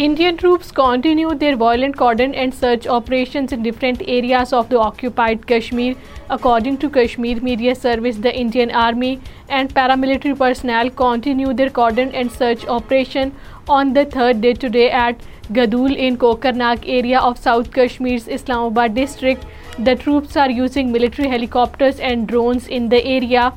Indian troops continued their violent cordon and search operations in different areas of the occupied Kashmir. According to Kashmir Media Service, the Indian Army and paramilitary personnel continued their cordon and search operation on the third day today at Gadul in Kokarnag area of South Kashmir's Islamabad district. The troops are using military helicopters and drones in the area.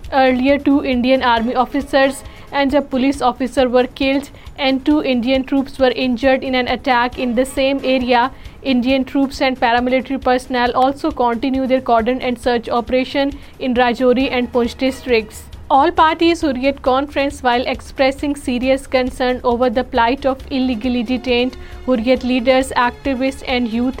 Earlier, two Indian Army officers and a police officer were killed and 2 Indian troops were injured in an attack in the same area. Indian troops and paramilitary personnel also continue their cordon and search operation in Rajouri and Poonch districts. All parties who read conference while expressing serious concern over the plight of illegally detained Hurriyet leaders, activists and youth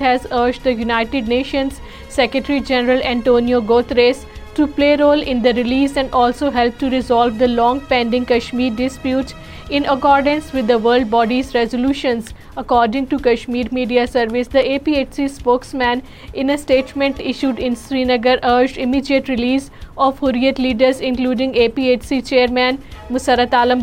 has urged the United Nations Secretary General Antonio Guterres to play a role in the release and also help to resolve the long-pending Kashmir dispute in accordance with the world body's resolutions. According to Kashmir Media Service, the APHC spokesman in a statement issued in Srinagar urged immediate release of Hurriyat leaders including APHC chairman Musarrat Alam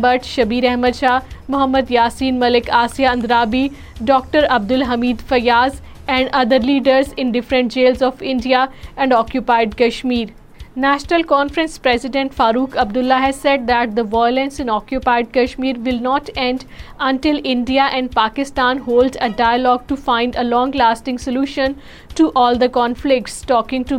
Bhatt, Shabir Ahmad Shah, Mohammad Yasin Malik, Asiya Andrabi, Dr. Abdul Hamid Fayyaz and other leaders in different jails of India and occupied Kashmir. National Conference President Farooq Abdullah has said that the violence in occupied Kashmir will not end until India and Pakistan hold a dialogue to find a long-lasting solution to all the conflicts. Talking to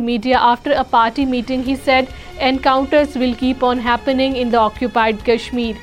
media after a party meeting, he said encounters will keep on happening in the occupied Kashmir.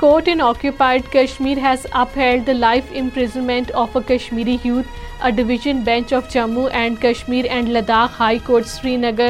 Court in occupied Kashmir has upheld the life imprisonment of a Kashmiri youth. A division bench of Jammu and Kashmir and Ladakh High Court Srinagar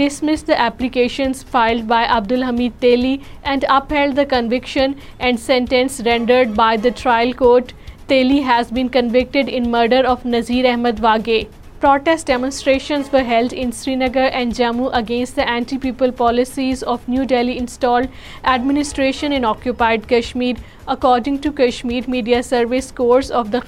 dismissed the applications filed by Abdul Hamid Teli and upheld the conviction and sentence rendered by the trial court. Teli has been convicted in murder of Nazir Ahmad Waghe. Protest demonstrations were held in Srinagar and Jammu against the anti-people policies of New Delhi installed administration in occupied Kashmir. According to Kashmir Media Service, scores of the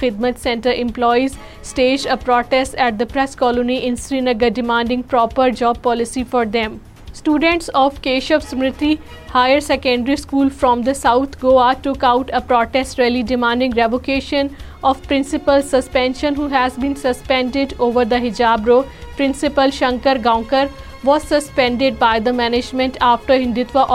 Khidmat Center employees staged a protest at the press colony in Srinagar demanding proper job policy for them. Students of Keshav Smriti Higher Secondary School from the South Goa took out a protest rally demanding revocation of Principal suspension, who has been suspended over the hijab row. Principal Shankar Gaonkar was suspended by the management after Hindutva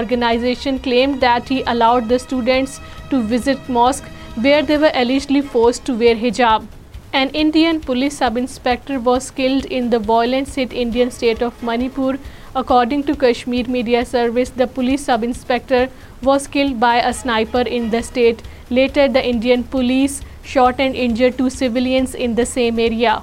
organization claimed that he allowed the students to visit mosque where they were allegedly forced to wear hijab. An Indian police sub-inspector was killed in the violence hit Indian state of Manipur According to Kashmir Media Service, the police sub-inspector was killed by a sniper in the state. Later, the Indian police shot and injured two civilians in the same area.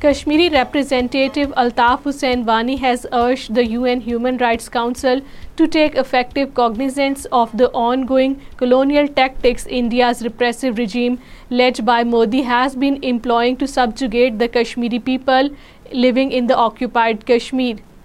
Kashmiri representative Altaf Hussain Wani has urged the UN Human Rights Council to take effective cognizance of the ongoing colonial tactics India's repressive regime led by Modi has been employing to subjugate the Kashmiri people living in the occupied Kashmir.